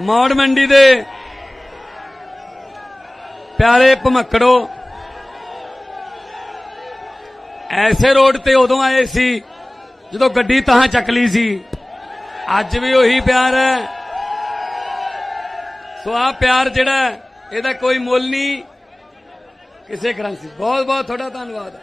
ਮੌੜ ਮੰਡੀ ਦੇ ਪਿਆਰੇ ਭਮਕੜੋ ਐਸੇ ਰੋਡ ਤੇ ਉਦੋਂ ਆਏ ਸੀ, ਜਦੋਂ ਗੱਡੀ ਤਾਂ ਚੱਕ ਲਈ ਸੀ। ਅੱਜ ਵੀ ਉਹੀ ਪਿਆਰ ਹੈ। ਸੋ ਆ ਪਿਆਰ ਜਿਹੜਾ ਇਹਦਾ ਕੋਈ ਮੁੱਲ ਨਹੀਂ ਕਿਸੇ ਕਰੰਸੀ ਬਹੁਤ ਬਹੁਤ ਤੁਹਾਡਾ ਧੰਨਵਾਦ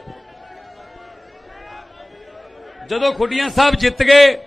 ਜਦੋਂ ਖੁੱਡੀਆਂ ਸਾਹਿਬ ਜਿੱਤ ਗਏ,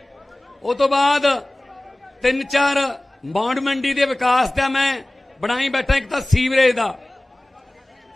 ਉਹ ਤੋਂ ਬਾਅਦ ਤਿੰਨ ਚਾਰ ਬੌਂਡ ਮੰਡੀ ਦੇ ਵਿਕਾਸ ਦਾ ਮੈਂ ਬਣਾਈ ਬੈਠਾ ਇੱਕ ਤਾਂ ਸੀਵਰੇਜ ਦਾ।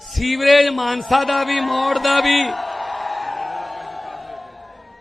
ਸੀਵਰੇਜ ਮਾਨਸਾ ਦਾ ਵੀ, ਮੋੜ ਦਾ ਵੀ।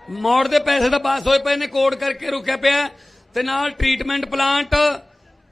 ਮੋੜ ਦੇ ਪੈਸੇ ਤਾਂ ਪਾਸ ਹੋਏ ਪਏ ਨੇ, ਕੋਡ ਕਰਕੇ ਰੁਕਿਆ ਪਿਆ। ਤੇ ਨਾਲ ਟ੍ਰੀਟਮੈਂਟ ਪਲਾਂਟ,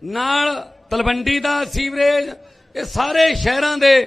ਨਾਲ ਤਲਵੰਡੀ ਦਾ ਸੀਵਰੇਜ, ਇਹ ਸਾਰੇ ਸ਼ਹਿਰਾਂ ਦੇ,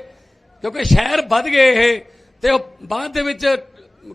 ਕਿਉਂਕਿ ਸ਼ਹਿਰ ਵੱਧ ਗਏ ਇਹ, ਤੇ ਉਹ ਬਾਅਦ ਦੇ ਵਿੱਚ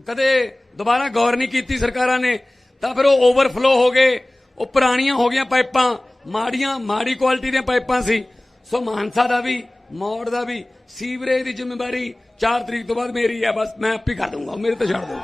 ਕਦੇ ਦੁਬਾਰਾ ਗੌਰ ਨਹੀਂ ਕੀਤੀ ਸਰਕਾਰਾਂ ਨੇ, ਤਾਂ ਫਿਰ ਉਹ ਓਵਰਫਲੋ ਹੋ ਗਏ, ਉਹ ਪੁਰਾਣੀਆਂ ਹੋ ਗਈਆਂ ਪਾਈਪਾਂ। ਮਾੜੀਆਂ, ਮਾੜੀ ਕੁਆਲਿਟੀ ਦੀਆਂ ਪਾਈਪਾਂ ਸੀ। ਸੋ ਮਾਨਸਾ ਦਾ ਵੀ, ਮੌੜ ਦਾ ਵੀ, ਸੀਵਰੇਜ ਦੀ ਜ਼ਿੰਮੇਵਾਰੀ 4 ਤਰੀਕ ਤੋਂ ਬਾਅਦ ਮੇਰੀ ਹੈ। ਬਸ ਮੈਂ ਆਪੇ ਕਰ ਦੂੰਗਾ ਮੇਰੇ ਤੇ ਛੱਡ ਦਿਓ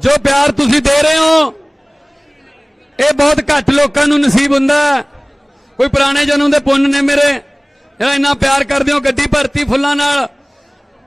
ਜੋ ਪਿਆਰ ਤੁਸੀਂ ਦੇ ਰਹੇ ਹੋ, ਇਹ ਬਹੁਤ ਘੱਟ ਲੋਕਾਂ ਨੂੰ ਨਸੀਬ ਹੁੰਦਾ ਹੈ। ਕੋਈ ਪੁਰਾਣੇ ਜਨਮ ਦੇ ਪੁੰਨ ਨੇ ਮੇਰੇ, ਜਿਹੜਾ ਇੰਨਾ ਪਿਆਰ ਕਰਦੇ ਹੋ, ਗੱਡੀ ਭਰਤੀ ਫੁੱਲਾਂ ਨਾਲ,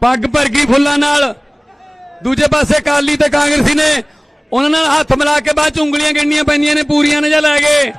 ਪੱਗ ਭਰ ਗਈ ਫੁੱਲਾਂ ਨਾਲ। ਦੂਜੇ ਪਾਸੇ ਕਾਲੀ ਤੇ ਕਾਂਗਰਸੀ ਨੇ ਉਹਨਾਂ ਨਾਲ ਹੱਥ ਮਿਲਾ ਕੇ ਬਾਅਦ ਚ ਉਂਗਲੀਆਂ ਗਿਣਨੀਆਂ ਪੈਂਦੀਆਂ ਨੇ, ਪੂਰੀਆਂ ਨੇ ਜਾਂ ਲੈ ਗਏ।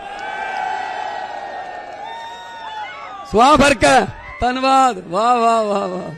ਸਵਾਹ ਫ਼ਰਕ ਹੈ। ਧੰਨਵਾਦ। ਵਾਹ ਵਾਹ ਵਾਹ ਵਾਹ।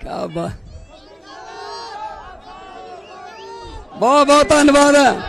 ਕੀ ਬਾਤ। ਬਹੁਤ ਬਹੁਤ ਧੰਨਵਾਦ ਹੈ।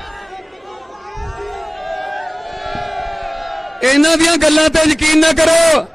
ਇਹਨਾਂ ਦੀਆਂ ਗੱਲਾਂ ਤੇ ਯਕੀਨ ਨਾ ਕਰੋ।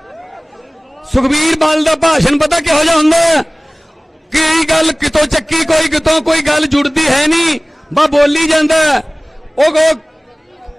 ਸੁਖਬੀਰ ਬਾਲ ਦਾ ਭਾਸ਼ਣ ਪਤਾ ਕਿਹੋ ਜਿਹਾ ਹੁੰਦਾ ਹੈ? ਗੱਲ ਕਿਤੋਂ ਚੱਕੀ, ਕੋਈ ਕਿਤੋਂ ਕੋਈ ਗੱਲ ਜੁੜਦੀ ਹੈ ਨਹੀਂ? ਬਾ ਬੋਲੀ ਜਾਂਦਾ ਉਹ ਕਹੋ,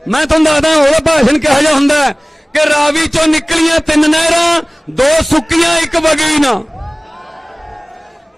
ਮੈਂ ਤੁਹਾਨੂੰ ਦੱਸਦਾ, ਉਹਦਾ ਭਾਸ਼ਣ ਕਿਹੋ ਜਿਹਾ ਹੁੰਦਾ ਕਿ ਰਾਵੀ ਚੋਂ ਨਿਕਲੀਆਂ ਤਿੰਨ ਨਹਿਰਾਂ, ਦੋ ਸੁੱਕੀਆਂ, ਇੱਕ ਵਗੀ ਨਾ।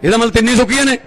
ਇਹਦਾ ਮਤਲਬ ਤਿੰਨ ਹੀ ਸੁੱਕੀਆਂ ਨੇ।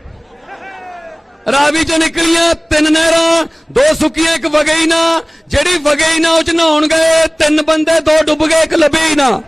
ਰਾਵੀ ਚੋਂ ਨਿਕਲੀਆਂ ਤਿੰਨ ਨਹਿਰਾਂ, ਦੋ ਸੁੱਕੀਆਂ, ਇੱਕ ਵਗਈ ਨਾ। ਜਿਹੜੀ ਵਗਈ ਨਾ, ਉਹ ਚ ਨਹਾਉਣ ਗਏ, ਤਿੰਨ ਬੰਦੇ, ਦੋ ਡੁੱਬ ਗਏ, ਇੱਕ ਲੱਭੇ ਹੀ ਨਾ।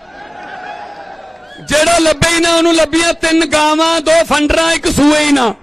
ਜਿਹੜਾ ਲੱਭੇ ਹੀ ਨਾ, ਉਹਨੂੰ ਲੱਭੀਆਂ ਤਿੰਨ ਗਾਵਾਂ, ਦੋ ਫੰਡਰਾਂ, ਇੱਕ ਸੂਏ ਹੀ ਨਾ।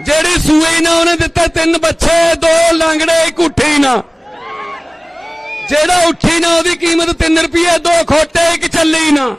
ਜਿਹੜੀ ਸੂਈ ਨਾ ਉਹਨੇ ਦਿੱਤੇ ਤਿੰਨ ਬੱਚੇ, ਦੋ ਲਾਂਗੜੇ, ਇੱਕ ਉੱਠੇ ਨਾ। ਜਿਹੜਾ ਉੱਠੀ ਨਾ ਉਹਦੀ ਕੀਮਤ 3 ਰੁਪਏ ਦੋ ਖੋਟੇ, ਇੱਕ ਚੱਲੀ ਨਾ।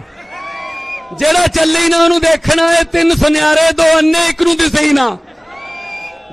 ਜਿਹੜਾ ਚੱਲੀ ਨਾ ਉਹਨੂੰ ਦੇਖਣਾ, ਇਹ ਤਿੰਨ ਸੁਨਿਆਰੇ, ਦੋ ਅੰਨੇ, ਇੱਕ ਨੂੰ ਦਿਸੇ ਨਾ।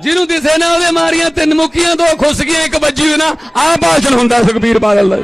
ਜਿਹਨੂੰ ਦਿਸੇ ਨਾ, ਉਹਦੇ ਮਾਰੀਆਂ ਤਿੰਨ ਮੁੱਕੀਆਂ, ਦੋ ਖੁੱਸ ਇੱਕ ਵੱਜੀ ਨਾ। ਆਹ ਭਾਸ਼ਣ ਹੁੰਦਾ ਸੁਖਬੀਰ ਬਾਦਲ ਦਾ।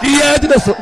ਕੀ ਹੈ ਇਹ ਦੱਸੋ?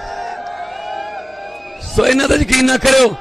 ਸੋ ਇਹਨਾਂ ਦਾ ਯਕੀਨ ਨਾ ਕਰਿਓ।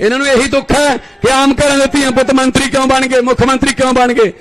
ਇਹਨਾਂ ਨੂੰ ਇਹੀ ਦੁੱਖ ਹੈ ਕਿ ਆਮ ਘਰਾਂ ਦੇ ਧੀਆਂ ਪੁੱਤ ਮੰਤਰੀ ਕਿਉਂ ਬਣ ਗਏ, ਮੁੱਖ ਮੰਤਰੀ ਕਿਉਂ ਬਣ ਗਏ?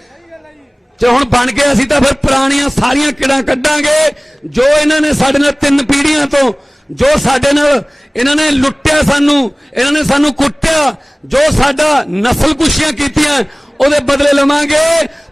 ਜੇ ਹੁਣ ਬਣ ਗਏ ਅਸੀਂ ਤਾਂ ਫਿਰ ਪੁਰਾਣੀਆਂ ਸਾਰੀਆਂ ਕਿੜਾਂ ਕੱਢਾਂਗੇ, ਜੋ ਇਹਨਾਂ ਨੇ ਸਾਡੇ ਨਾਲ ਤਿੰਨ ਪੀੜ੍ਹੀਆਂ ਤੋਂ, ਜੋ ਸਾਡੇ ਨਾਲ ਇਹਨਾਂ ਨੇ ਲੁੱਟਿਆ ਸਾਨੂੰ, ਇਹਨਾਂ ਨੇ ਸਾਨੂੰ ਕੁੱਟਿਆ, ਜੋ ਸਾਡਾ ਨਸਲ ਕੁਸ਼ੀਆਂ ਕੀਤੀਆਂ, ਉਹਦੇ ਬਦਲੇ ਲਵਾਂਗੇ।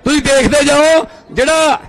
ਤੁਸੀਂ ਦੇਖਦੇ ਜਾਓ, ਜਿਹੜਾ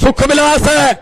ਸੁਖ ਵਿਲਾਸ ਹੈ,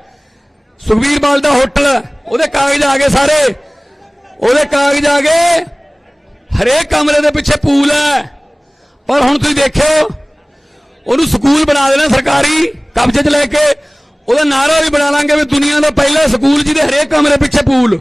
ਸੁਖਬੀਰ ਬਾਲ ਦਾ ਹੋਟਲ, ਉਹਦੇ ਕਾਗਜ਼ ਆ ਗਏ ਸਾਰੇ। ਉਹਦੇ ਕਾਗਜ਼ ਆ ਗਏ। ਹਰੇਕ ਕਮਰੇ ਦੇ ਪਿੱਛੇ ਪੂਲ ਹੈ। ਪਰ ਹੁਣ ਤੁਸੀਂ ਦੇਖਿਓ, ਉਹਨੂੰ ਸਕੂਲ ਬਣਾ ਦੇਣਾ ਸਰਕਾਰੀ ਕਬਜ਼ੇ 'ਚ ਲੈ ਕੇ। ਉਹਦਾ ਨਾਰਾ ਵੀ ਬਣਾ ਲਾਂਗੇ ਵੀ ਦੁਨੀਆ ਦਾ ਪਹਿਲਾ ਸਕੂਲ ਜਿਹਦੇ ਹਰੇਕ ਕਮਰੇ ਪਿੱਛੇ ਪੂਲ।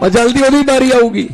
ਬਸ ਜਲਦੀ ਉਹਦੀ ਵਾਰੀ ਆਊਗੀ।